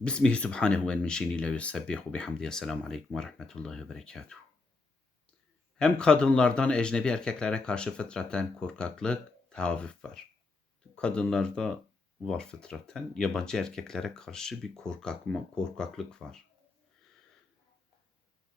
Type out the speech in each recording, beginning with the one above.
Bismihi subhanehu ve min şiniyle yusebbihu bihamdiye selamu aleyküm ve rahmetullahi ve berekatuhu. Hem kadınlardan ecnebi erkeklere karşı fıtraten korkaklık, tahavvüf var. Kadınlarda var fıtraten, yabancı erkeklere karşı bir korkakma, korkaklık var.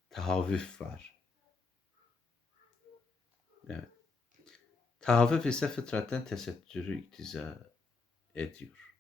Tahavvüf var. Evet. Tahavvüf ise fıtraten tesettürü iktiza ediyor.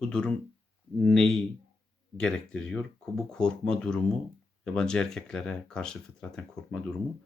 Bu durum neyi gerektiriyor? Bu korkma durumu, yabancı erkeklere karşı fıtraten korkma durumu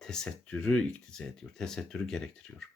tesettürü iktiza ediyor. Tesettürü gerektiriyor.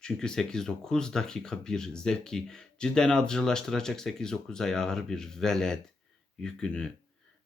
Çünkü 8-9 dakika bir zevki cidden acılaştıracak 8-9 ay ağır bir veled yükünü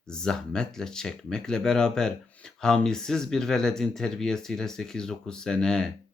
zahmetle çekmekle beraber hamilsiz bir veledin terbiyesiyle 8-9 sene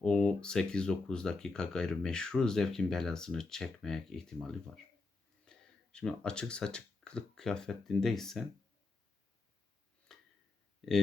o 8-9 dakika gayrimeşru zevkin belasını çekmek ihtimali var. Şimdi açık saçıklık kıyafetindeysen e,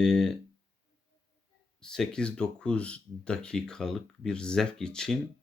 8-9 dakikalık bir zevk için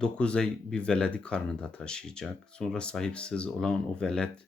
9 ay bir veledi karnında taşıyacak. Sonra sahipsiz olan o veled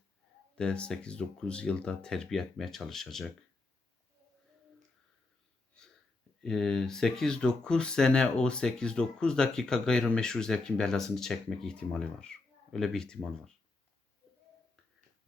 de 8-9 yılda terbiye etmeye çalışacak. E, 8-9 sene o 8-9 dakika gayrimeşru zevkin belasını çekmek ihtimali var. Öyle bir ihtimal var.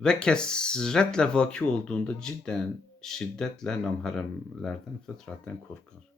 Ve kesretle vaki olduğunda cidden şiddetle namharemlerden, fıtratten korkar.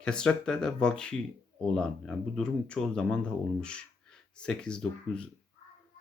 Kesretle de vaki olan, yani bu durum çoğu zaman da olmuş. 8-9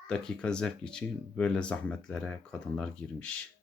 dakika zevk için böyle zahmetlere kadınlar girmiş.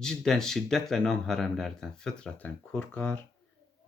Cidden şiddetle namharemlerden, fıtraten korkar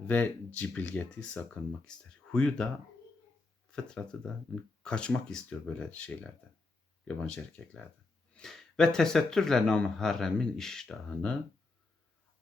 ve cibilgeti sakınmak ister. Huyu da, fıtratı da kaçmak istiyor böyle şeylerden, yabancı erkeklerden. Ve tesettürle namharemin iştahını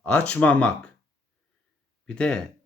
açmamak. Bir de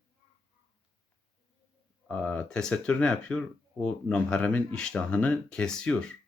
a, tesettür ne yapıyor? O namharemin iştahını kesiyor.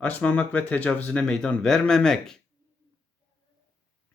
Açmamak ve tecavüzüne meydan vermemek.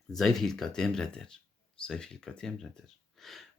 Zayıf hilkati emreder. Zayıf hilkati emreder.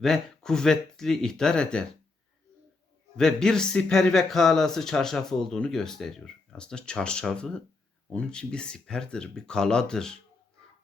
Ve kuvvetli ihtar eder. Ve bir siper ve kalası çarşafı olduğunu gösteriyor. Aslında çarşafı onun için bir siperdir, bir kaladır.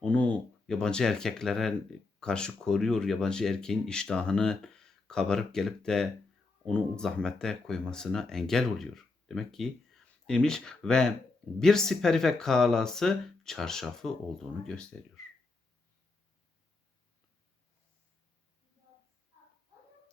Onu yabancı erkeklere karşı koruyor. Yabancı erkeğin iştahını kabarıp gelip de onu zahmette koymasına engel oluyor. Demek ki demiş ve bir siperi ve kalası çarşafı olduğunu gösteriyor.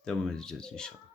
Devam edeceğiz inşallah.